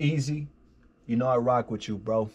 Eazy, you know I rock with you, bro.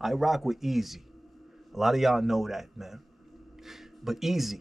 I rock with Eazy. A lot of y'all know that, man. But Eazy,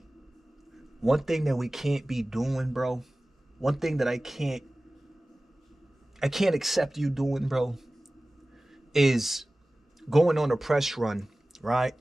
one thing that we can't be doing, bro, one thing that I can't I can't accept you doing, bro, is going on a press run, right?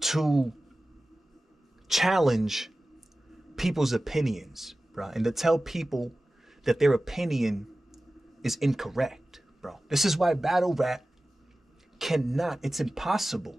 To challenge people's opinions, right? and to tell people that their opinion is incorrect, bro. This is why battle rap cannot, it's impossible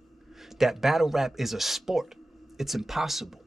that battle rap is a sport. It's impossible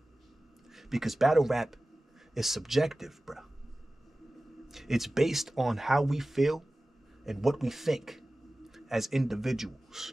because battle rap is subjective, bro. It's based on how we feel and what we think as individuals.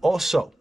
Also,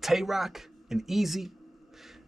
Tay Roc and Eazy,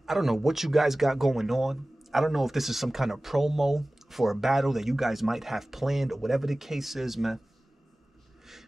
I don't know what you guys got going on. I don't know if this is some kind of promo for a battle that you guys might have planned or whatever the case is, man.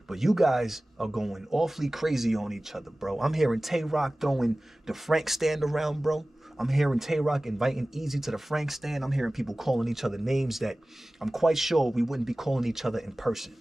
But you guys are going awfully crazy on each other, bro. I'm hearing Tay Roc throwing the Frank stand around, bro. I'm hearing Tay Roc inviting Eazy to the Frank stand. I'm hearing people calling each other names that I'm quite sure we wouldn't be calling each other in person.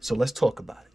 So let's talk about it.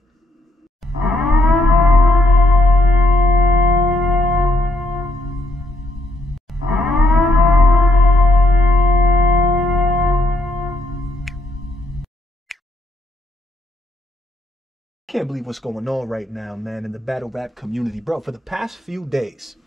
Can't believe what's going on right now, man, in the battle rap community. Bro, for the past few days,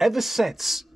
ever since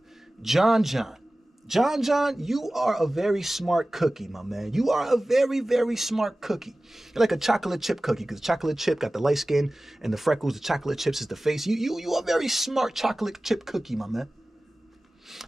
John John, John John, you are a very smart cookie, my man. You are a very, very smart cookie. You're like a chocolate chip cookie, because chocolate chip got the light skin and the freckles. The chocolate chips is the face. You, you, you are a very smart chocolate chip cookie, my man.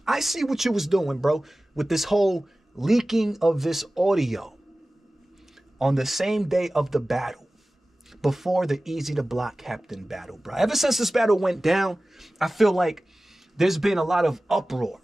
I see what you was doing, bro, with this whole leaking of this audio on the same day of the battle before the Eazy the Block Captain battle, bro. Ever since this battle went down, I feel like there's been a lot of uproar.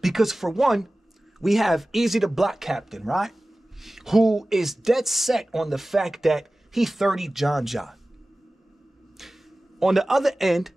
Because for one, we have Eazy the Block Captain, right? Who is dead set on the fact that he 30 John John. On the other end,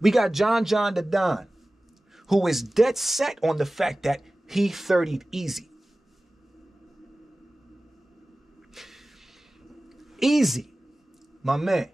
we got John John Da Don, who is dead set on the fact that he 30 Eazy. Eazy, my man.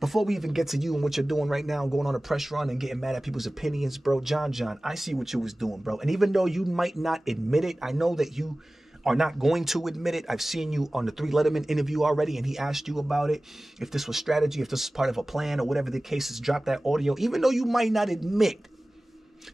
Before we even get to you and what you're doing right now, going on a press run and getting mad at people's opinions, bro, John John, I see what you was doing, bro. And even though you might not admit it, I know that you are not going to admit it. I've seen you on the 3Letterman interview already, and he asked you about it. If this was strategy, if this was part of a plan, or whatever the case is, drop that audio. Even though you might not admit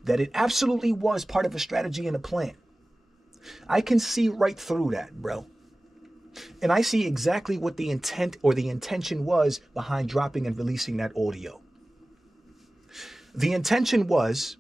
that it absolutely was part of a strategy and a plan, I can see right through that, bro. And I see exactly what the intent or the intention was behind dropping and releasing that audio. The intention was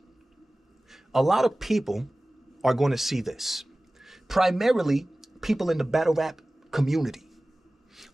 a lot of people are going to see this, primarily people in the battle rap community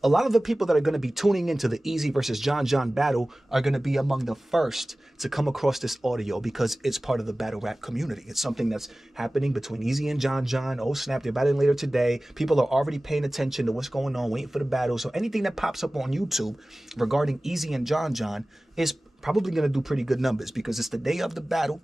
a lot of the people that are going to be tuning into the Eazy versus John John battle are going to be among the first to come across this audio because it's part of the battle rap community. It's something that's happening between Eazy and John John. Oh snap, they're battling later today. People are already paying attention to what's going on, waiting for the battle. So anything that pops up on YouTube regarding Eazy and John John is probably going to do pretty good numbers because it's the day of the battle.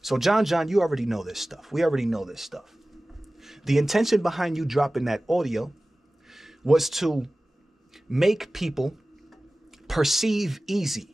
So John John, you already know this stuff. We already know this stuff. The intention behind you dropping that audio was to make people perceive Eazy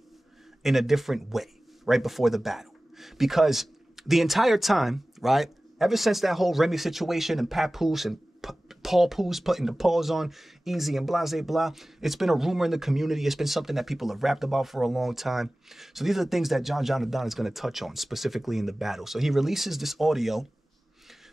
in a different way right before the battle. Because the entire time, right, ever since that whole Remy situation and Papoose and P- Paul Poos putting the paws on Eazy and blah, blah, blah, it's been a rumor in the community. It's been something that people have rapped about for a long time. So these are the things that John Jonathan is going to touch on specifically in the battle. So he releases this audio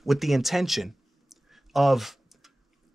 with the intention of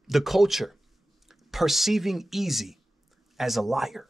the culture perceiving Eazy as a liar,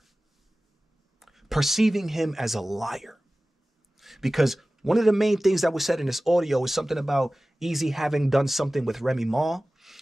perceiving him as a liar. Because one of the main things that was said in this audio is something about Eazy having done something with Remy Ma.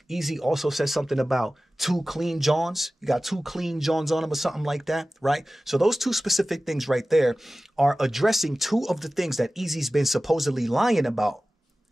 Eazy also says something about two clean Johns. You got two clean Johns on him or something like that, right? So those two specific things right there are addressing two of the things that Eazy's been supposedly lying about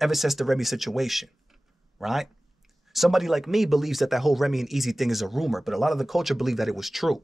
ever since the Remy situation, right? Somebody like me believes that that whole Remy and Eazy thing is a rumor, but a lot of the culture believe that it was true.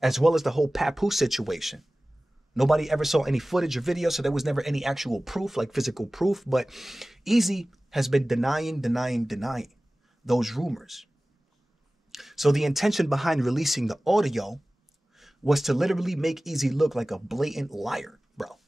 As well as the whole Papoose situation. Nobody ever saw any footage or video, so there was never any actual proof, like physical proof. But Eazy has been denying, denying, denying those rumors. So the intention behind releasing the audio was to literally make Eazy look like a blatant liar, bro.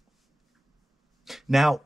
Now,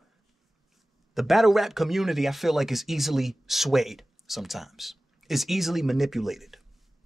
the battle rap community, I feel like, is easily swayed sometimes, is easily manipulated,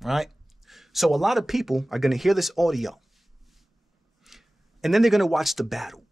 right? So a lot of people are going to hear this audio and then they're going to watch the battle.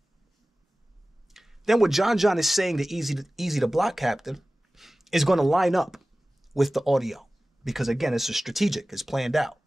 Then what John John is saying to Eazy to, Eazy the Block Captain is going to line up with the audio because again, it's a strategic, it's planned out.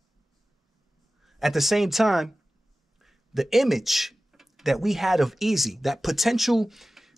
At the same time, the image that we had of Eazy, that potential,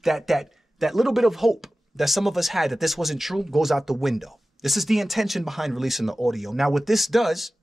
that that that little bit of hope that some of us had that this wasn't true goes out the window. This is the intention behind releasing the audio. Now, what this does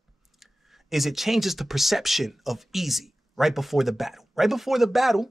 is it changes the perception of Eazy right before the battle. Right before the battle,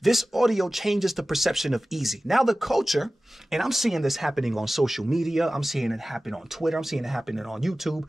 this audio changes the perception of Eazy. Now the culture, and I'm seeing this happening on social media, I'm seeing it happen on Twitter, I'm seeing it happening on YouTube.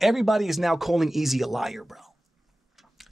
Everybody is now calling Eazy a liar, bro.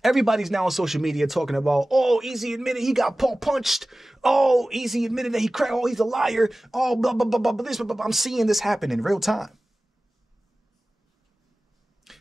Everybody's now on social media talking about, oh, Eazy admitted he got Paul punched. Oh, Eazy admitted that he cracked. Oh, he's a liar. Oh, blah, blah, blah, blah, blah, blah, blah. I'm seeing this happen in real time.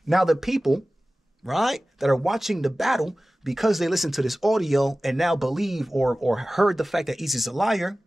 Now, the people, right, that are watching the battle because they listened to this audio and now believe or, or heard the fact that Eazy's a liar,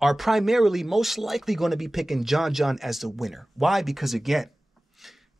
are primarily most likely going to be picking John John as the winner. Why? Because again,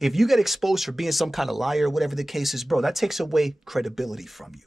if you get exposed for being some kind of liar, or whatever the case is, bro, that takes away credibility from you.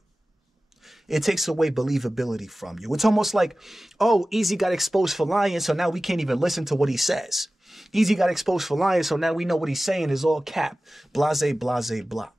It takes away believability from you. It's almost like, oh, Eazy got exposed for lying, so now we can't even listen to what he says. Eazy got exposed for lying, so now we know what he's saying is all cap. Blase, blase, blah.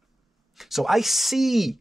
So I see,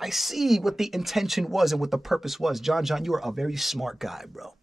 I see what the intention was and what the purpose was. John John, you are a very smart guy, bro.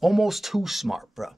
Almost too smart, bro.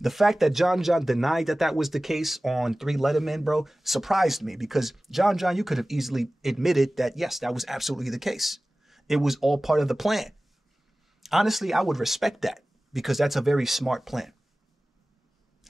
The fact that John John denied that that was the case on 3Letterman, bro, surprised me because John John, you could have easily admitted that, yes, that was absolutely the case. It was all part of the plan. Honestly, I would respect that because that's a very smart plan.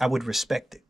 I would respect it.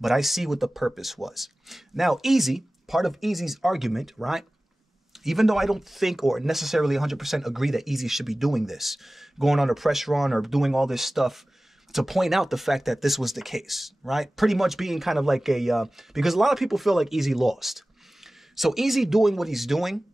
But I see what the purpose was. Now, Eazy, part of Eazy's argument, right? Even though I don't think or necessarily 100% agree that Eazy should be doing this, going on a press run or doing all this stuff to point out the fact that this was the case, right? Pretty much being kind of like a, uh, because a lot of people feel like Eazy lost. So Eazy doing what he's doing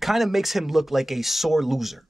kind of makes him look like a sore loser.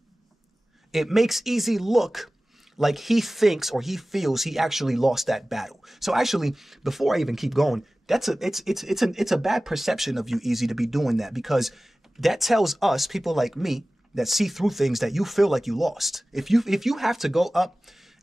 It makes Eazy look like he thinks or he feels he actually lost that battle. So actually, before I even keep going, that's a it's it's it's a it's a bad perception of you, Eazy to be doing that because that tells us people like me that see through things that you feel like you lost. If you if you have to go up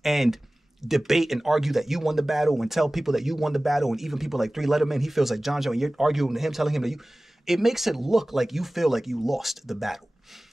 and debate and argue that you won the battle and tell people that you won the battle and even people like 3Letterman, he feels like John Joe and you're arguing to him, telling him that you, it makes it look like you feel like you lost the battle.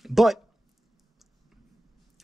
But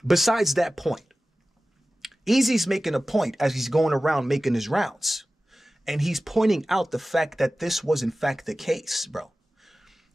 besides that point, Eazy's making a point as he's going around making his rounds. And he's pointing out the fact that this was in fact the case, bro.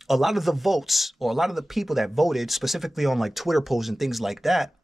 A lot of the votes or a lot of the people that voted specifically on like Twitter polls and things like that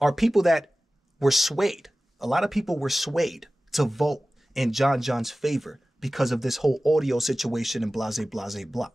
are people that were swayed. A lot of people were swayed to vote in John John's favor because of this whole audio situation and blase, blase, blah.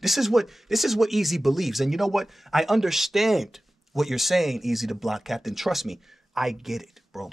This is what this is what Eazy believes. And you know what? I understand what you're saying, Eazy the Block Captain. Trust me, I get it, bro.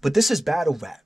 But this is battle rap.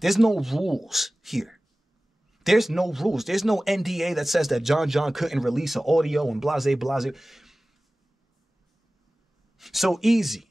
There's no rules here. There's no rules. There's no NDA that says that John John couldn't release an audio and blase, blase. So Eazy.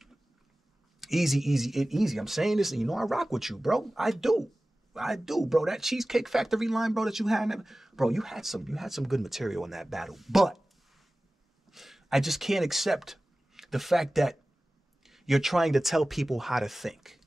Eazy, Eazy, it Eazy. I'm saying this, and you know I rock with you, bro. I do. I do, bro. That Cheesecake Factory line, bro, that you had, bro, you had some, you had some good material in that battle. But I just can't accept the fact that you're trying to tell people how to think.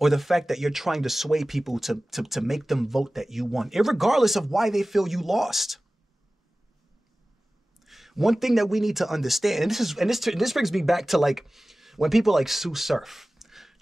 Or the fact that you're trying to sway people to, to, to make them vote that you won, regardless of why they feel you lost. One thing that we need to understand, and this is and this this brings me back to like when people like Tsu Surf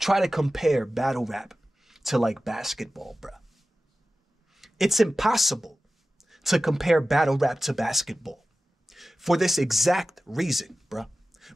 try to compare battle rap to like basketball, bruh, It's impossible to compare battle rap to basketball for this exact reason, bruh.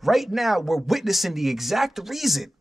Right now, we're witnessing the exact reason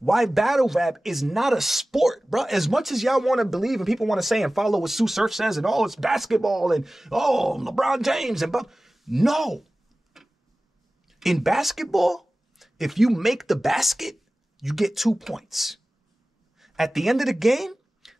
why battle rap is not a sport, bro. As much as y'all want to believe and people want to say and follow what Tsu Surf says and oh, it's basketball and oh, LeBron James and but no. In basketball, if you make the basket, you get two points. At the end of the game,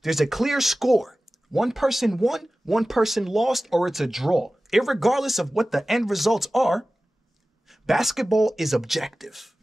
there's a clear score. One person won, one person lost, or it's a draw. Irregardless of what the end results are, basketball is objective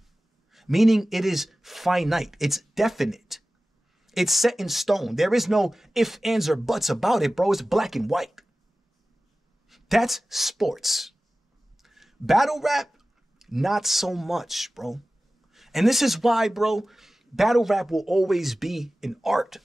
meaning it is finite, it's definite, it's set in stone. There is no if, ands, or buts about it, bro. It's black and white. That's sports. Battle rap, not so much, bro. And this is why, bro, battle rap will always be an art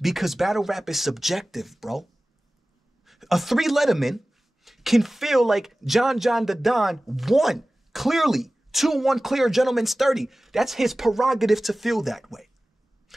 because battle rap is subjective, bro. A 3Letterman can feel like John John Da Don won clearly 2 1 clear gentleman's 30. That's his prerogative to feel that way.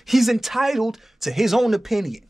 He's entitled to his own opinion.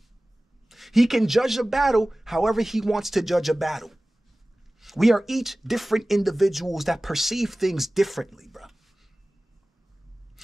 He can judge a battle however he wants to judge a battle. We are each different individuals that perceive things differently, bro.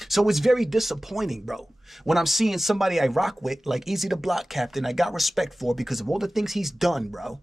So it's very disappointing, bro, when I'm seeing somebody I rock with, like Eazy the Block Captain, I got respect for because of all the things he's done, bro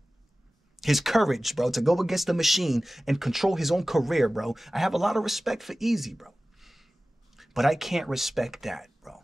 his courage, bro, to go against the machine and control his own career, bro. I have a lot of respect for Eazy, bro. But I can't respect that, bro.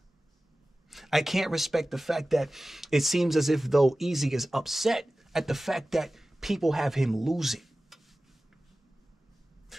I can't respect the fact that it seems as if though Eazy is upset at the fact that people have him losing.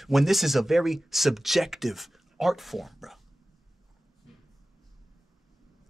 When this is a very subjective art form, bro.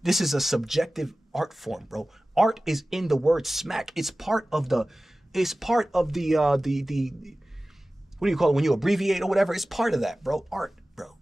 This is a subjective art form, bro. Art is in the word smack. It's part of the it's part of the uh the the what do you call it when you abbreviate or whatever? It's part of that, bro. Art, bro.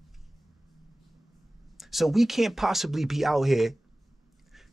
So we can't possibly be out here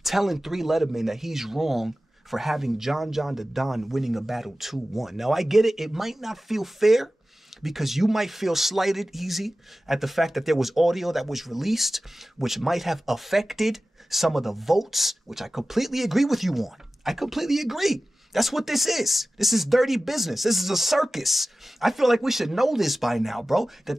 telling 3Letterman that he's wrong for having John John Da Don winning a battle 2-1. Now I get it, it might not feel fair because you might feel slighted Eazy at the fact that there was audio that was released, which might have affected some of the votes, which I completely agree with you on. I completely agree. That's what this is. This is dirty business. This is a circus. I feel like we should know this by now, bro, that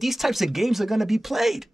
these types of games are going to be played.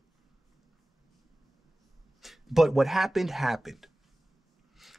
But what happened, happened.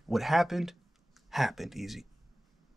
What happened, happened Eazy.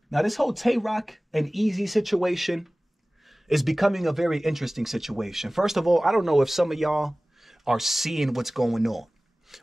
Now, this whole Tay Roc and Eazy situation is becoming a very interesting situation. First of all, I don't know if some of y'all are seeing what's going on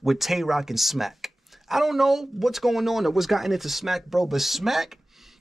with Tay Roc and Smack. I don't know what's going on or what's gotten into Smack, bro, but Smack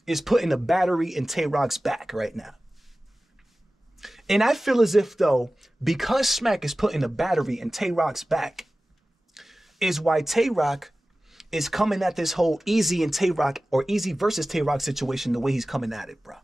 is putting a battery in Tay Roc's back right now. And I feel as if though, because Smack is putting a battery in Tay Roc's back, is why Tay Roc is coming at this whole Eazy and Tay Roc or Eazy versus Tay Roc situation the way he's coming at it, bro.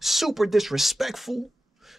Super disrespectful,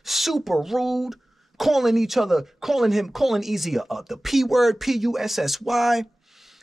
super rude, calling each other, calling him, calling Eazy a, the P word, P U S S Y,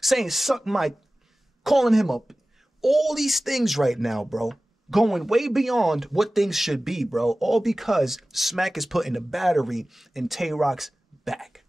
saying suck my, calling him up. all these things right now, bro, going way beyond what things should be, bro, all because Smack is putting the battery in Tay Roc's back.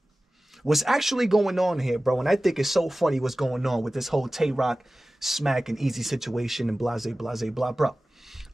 What's actually going on here, bro, and I think it's so funny what's going on with this whole Tay Roc, Smack, and Eazy situation and blase, blase, blah, bro.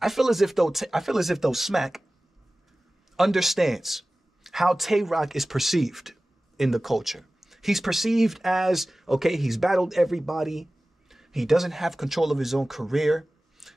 I feel as if though I feel as if though Smack understands how Tay Roc is perceived in the culture. He's perceived as okay, he's battled everybody, he doesn't have control of his own career.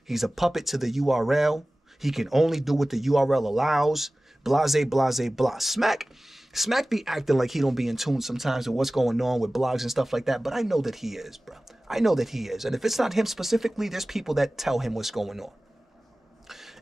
He's a puppet to the URL. He can only do what the URL allows. Blase, blase, blah. Smack, Smack be acting like he don't be in tune sometimes with what's going on with blogs and stuff like that. But I know that he is, bro. I know that he is. And if it's not him specifically, there's people that tell him what's going on.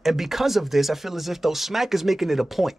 And because of this, I feel as if though Smack is making it a point.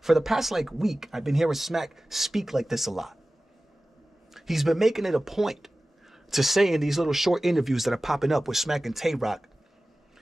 For the past like week, I've been hearing Smack speak like this a lot. He's been making it a point to say in these little short interviews that are popping up with Smack and Tay Roc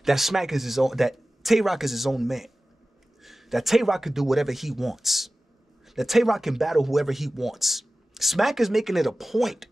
that Smack is his own, that Tay Roc is his own man. That Tay Roc can do whatever he wants. That Tay Roc can battle whoever he wants. Smack is making it a point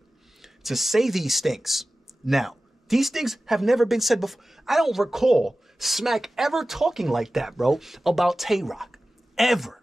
to say these things. Now, these things have never been said before. I don't recall Smack ever talking like that, bro, about Tay Roc. Ever.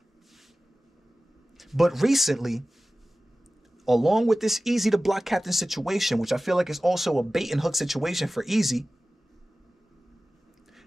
But recently, along with this Eazy the Block Captain situation, which I feel like is also a bait and hook situation for Eazy,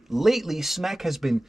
lately Smack has been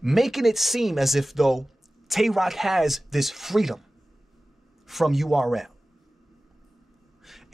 making it seem as if though Tay Roc has this freedom from URL.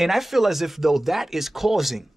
And I feel as if though that is causing,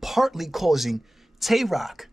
partly causing Tay Roc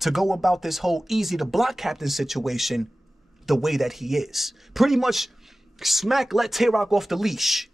to go about this whole Eazy the Block Captain situation the way that he is. Pretty much Smack let Tay Roc off the leash.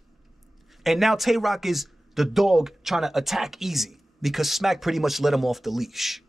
And now Tay Roc is the dog trying to attack Eazy because Smack pretty much let him off the leash.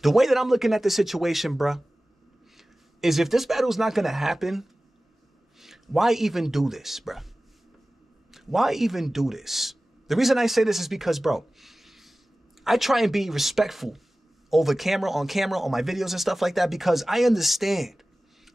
The way that I'm looking at the situation, bruh, is if this battle's not gonna happen, why even do this, bro? Why even do this? The reason I say this is because, bro, I try and be respectful over camera, on camera, on my videos and stuff like that because I understand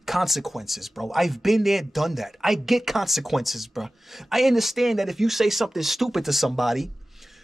consequences, bro. I've been there, done that. I get consequences, bro. I understand that if you say something stupid to somebody,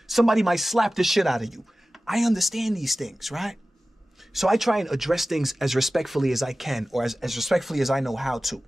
somebody might slap the shit out of you. I understand these things, right? So I try and address things as respectfully as I can or as, as respectfully as I know how to.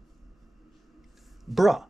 Bruh,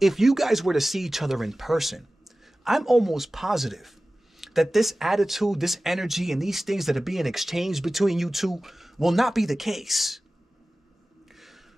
if you guys were to see each other in person, I'm almost positive that this attitude, this energy, and these things that are being exchanged between you two will not be the case.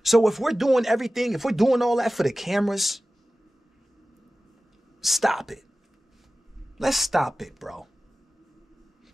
So if we're doing everything, if we're doing all that for the cameras, stop it. Let's stop it, bro.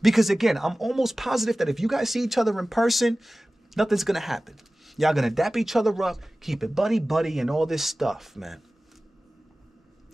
Because again, I'm almost positive that if you guys see each other in person, nothing's gonna happen. Y'all gonna dap each other up, keep it buddy buddy, and all this stuff, man.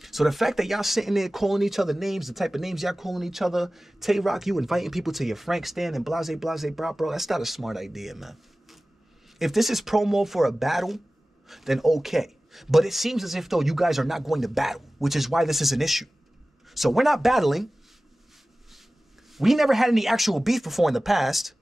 So the fact that y'all sitting there calling each other names, the type of names y'all calling each other, Tay Roc, you inviting people to your Frank stand and blase blase bro, bro, that's not a smart idea, man. If this is promo for a battle, then okay. But it seems as if though you guys are not going to battle, which is why this is an issue. So we're not battling. We never had any actual beef before in the past.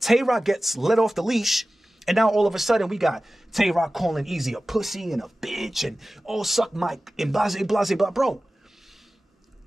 Tay Roc gets let off the leash, and now all of a sudden we got Tay Roc calling Eazy a pussy and a bitch and oh suck my and blase blase blah bro.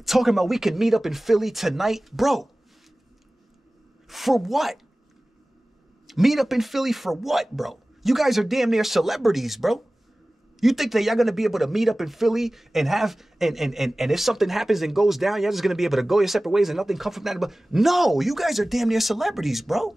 Talking about we can meet up in Philly tonight, bro. For what? Meet up in Philly for what, bro? You guys are damn near celebrities, bro. You think that y'all gonna be able to meet up in Philly and have and and and, and if something happens and goes down, y'all just gonna be able to go your separate ways and nothing come from that? But no, you guys are damn near celebrities, bro.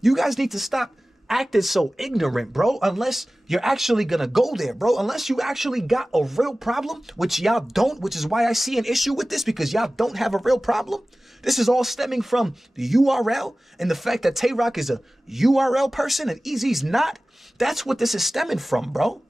You guys need to stop acting so ignorant, bro. Unless you're actually gonna go there, bro. Unless you actually got a real problem, which y'all don't, which is why I see an issue with this because y'all don't have a real problem. This is all stemming from the URL and the fact that Tay Roc is a URL person and Eazy's not. That's what this is stemming from, bro.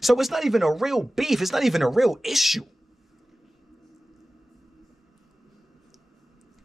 So it's not even a real beef. It's not even a real issue.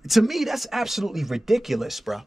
To me, that's absolutely ridiculous, bro.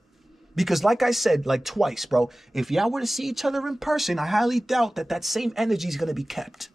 Because, like I said, like twice, bro, if y'all were to see each other in person, I highly doubt that that same energy is going to be kept.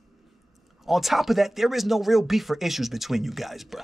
On top of that, there is no real beef or issues between you guys, bro.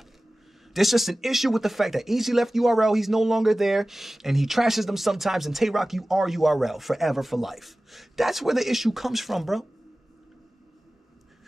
There's just an issue with the fact that Eazy left URL, he's no longer there, and he trashes them sometimes, and Tay Roc, you are URL forever for life. That's where the issue comes from, bro.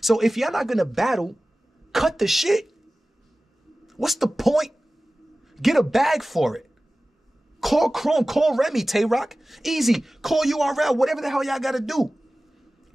So if y'all not gonna battle, cut the shit. What's the point? Get a bag for it. Call Chrome, call Remy, Tay Roc. Eazy. Call URL, whatever the hell y'all gotta do.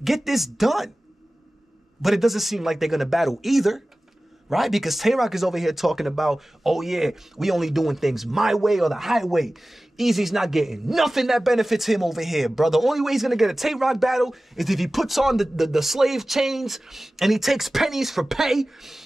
Get this done. But it doesn't seem like they're gonna battle either right? Because Tay Roc is over here talking about, oh yeah, we only doing things my way or the highway. Eazy's not getting nothing that benefits him over here, bro. The only way he's gonna get a Tay Roc battle is if he puts on the, the, the slave chains and he takes pennies for pay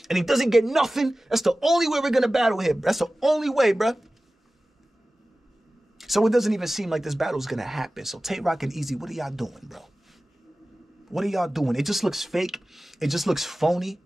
and he doesn't get nothing. That's the only way we're gonna battle him. That's the only way, bro. So it doesn't even seem like this battle's gonna happen. So Tay Roc and Eazy, what are y'all doing, bro? What are y'all doing? It just looks fake. It just looks phony.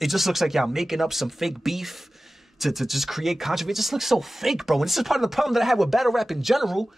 It just looks like y'all making up some fake beef to, to just create controversy. It just looks so fake, bro. And this is part of the problem that I have with battle rap in general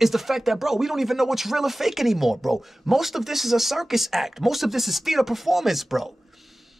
is the fact that, bro, we don't even know what's real or fake anymore, bro. Most of this is a circus act. Most of this is theater performance, bro.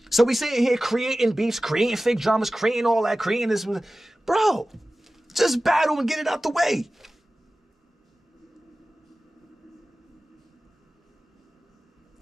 So we sitting here creating beefs, creating fake dramas, creating all that, creating this. Bro, just battle and get it out the way.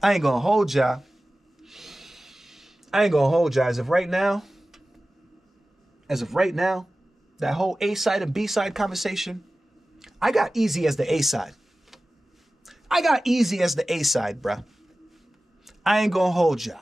I ain't gonna hold y'all. I ain't gonna hold y'all. As of right now, as of right now, that whole A side and B side conversation, I got Eazy as the A side. I got Eazy as the A side, bruh. I ain't gonna hold ya.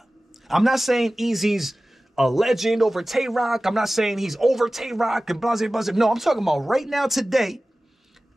I'm not saying Eazy's a legend over Tay Roc. I'm not saying he's over Tay Roc and blah, blah, blah. No, I'm talking about right now, today,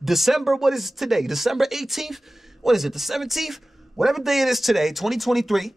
December, what is today? December 18th? What is it? The 17th? Whatever day it is today, 2023,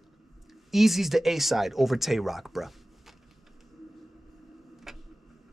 Eazy's the A side over Tay Roc, bro.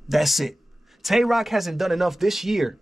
That's it. Tay Roc hasn't done enough this year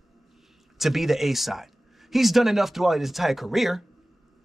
to be the A side. He's done enough throughout his entire career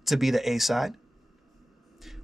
to be the A side.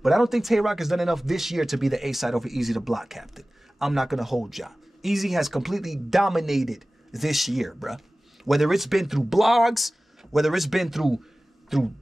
But I don't think Tay Roc has done enough this year to be the A side over Eazy the Block Captain. I'm not gonna hold y'all. Eazy has completely dominated this year, bruh. Whether it's been through blogs, whether it's been through through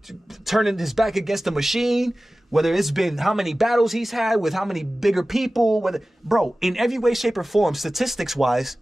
turning his back against the machine, whether it's been how many battles he's had with how many bigger people, whether bro, in every way, shape, or form, statistics wise,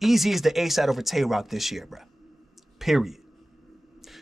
Eazy is the A side over Tay Roc this year, bruh. Period.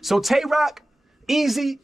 So Tay Roc, Eazy,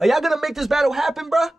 are y'all gonna make this battle happen, bruh?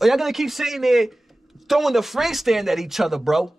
Or y'all gonna keep sitting there throwing the Frank stand at each other, bro?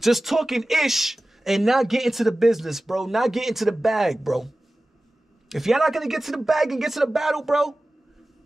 Just talking ish and not getting to the business, bro. Not getting to the bag, bro. If y'all not gonna get to the bag and get to the battle, bro,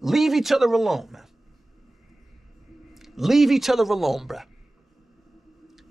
leave each other alone, man. Leave each other alone, bro.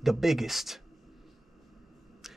The biggest.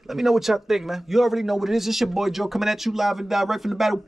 Let me know what y'all think, man. You already know what it is. It's your boy Joe coming at you live and direct from the battle.